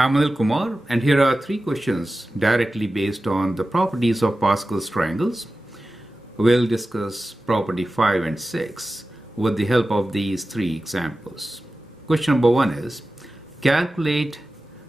I'm Anil Kumar and here are three questions directly based on the properties of Pascal's triangles. We'll discuss property 5 and 6 with the help of these three examples. Question number 1 is calculate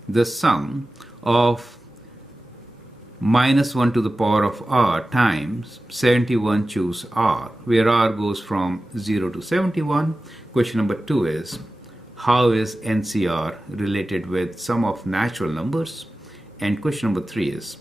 the sum of minus 1 to the power of r times 71 choose r where r goes from 0 to 71. Question number 2 is how is NCR related with sum of natural numbers? And question number three is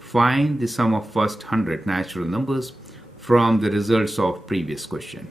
find the sum of first 100 natural numbers from the results of previous question.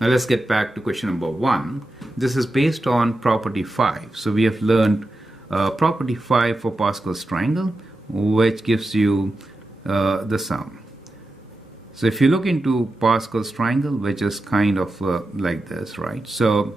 Now let's get back to question number one. This is based on property 5. So we have learned uh, property 5 for Pascal's triangle, which gives you uh, the sum. So if you look into Pascal's triangle, which is kind of uh, like this, right? So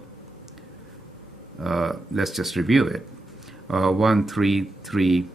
uh, let's just review it. Uh, 1, 3, 3,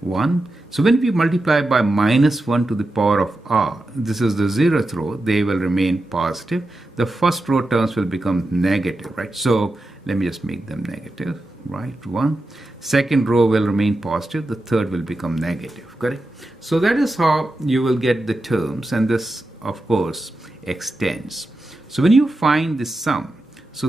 1. So when we multiply by minus 1 to the power of r, this is the zeroth row, they will remain positive. The first row terms will become negative, right? So let me just make them negative, right? 1. Second row will remain positive, the third will become negative, correct? So that is how you will get the terms and this, of course, extends. So when you find the sum, so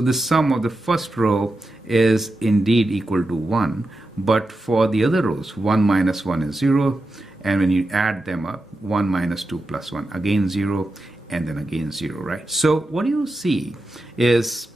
the sum of the first row is indeed equal to 1, but for the other rows, 1 minus 1 is 0, and when you add them up, 1 minus 2 plus 1, again 0, and then again 0, right? So what you see is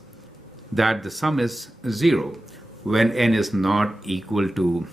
that the sum is 0 when n is not equal to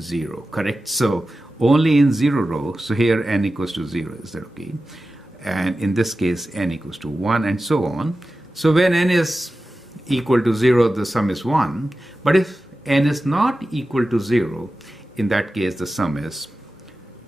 0, correct? So only in 0 row, so here n equals to 0, is that okay? And in this case, n equals to 1, and so on. So when n is equal to 0, the sum is 1. But if n is not equal to 0, in that case the sum is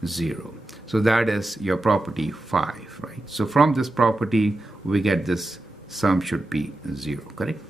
0. So that is your property 5, right? So from this property, we get this sum should be 0, correct?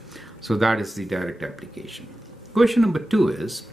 So that is the direct application. Question number 2 is,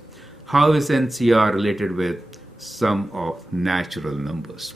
how is NCR related with sum of natural numbers?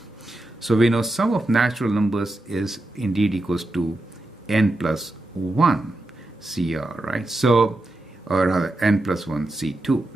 So we know sum of natural numbers is indeed equals to n plus 1 CR, right? So, or rather n plus 1 C2.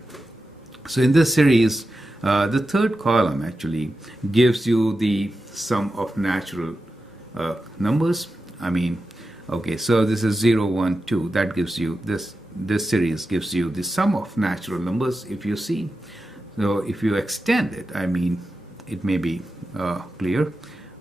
So in this series, uh, the third column actually gives you the sum of natural uh, numbers. I mean, okay, so this is 0, 1, 2. That gives you, this, this series gives you the sum of natural numbers if you see. So if you extend it, I mean, it may be uh, clear.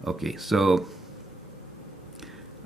Okay, so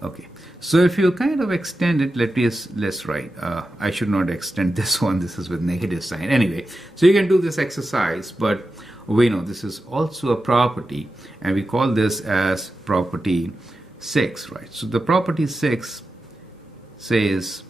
Okay, so if you kind of extend it, let me let's write. Uh, I should not extend this one. This is with negative sign. Anyway, so you can do this exercise, but we know this is also a property, and we call this as property six, right? So the property six says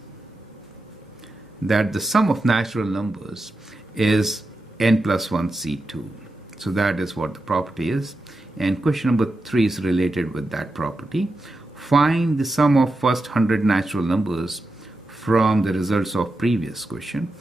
that the sum of natural numbers is n plus 1 c2. So that is what the property is. And question number three is related with that property. Find the sum of first 100 natural numbers from the results of previous question.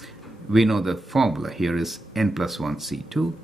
We know the formula here is n plus 1 C2.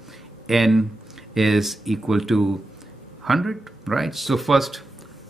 n is equal to 100, right? So first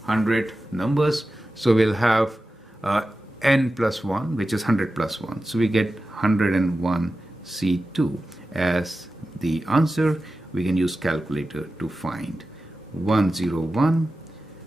100 numbers. So we'll have uh, n plus 1, which is 100 plus 1. So we get 101 C2 as the answer. We can use calculator to find 101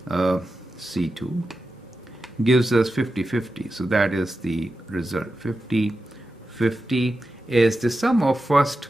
uh, C2 gives us 50-50. So that is the result. 50, 50 is the sum of first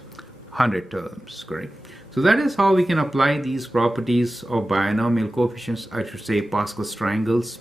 100 terms, correct? So that is how we can apply these properties of binomial coefficients, I should say Pascal's triangles,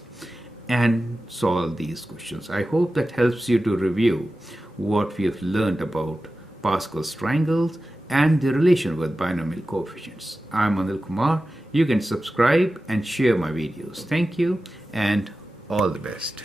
and solve these questions. I hope that helps you to review what we have learned about Pascal's triangles and the relation with binomial coefficients. I'm Anil Kumar. You can subscribe and share my videos. Thank you and all the best.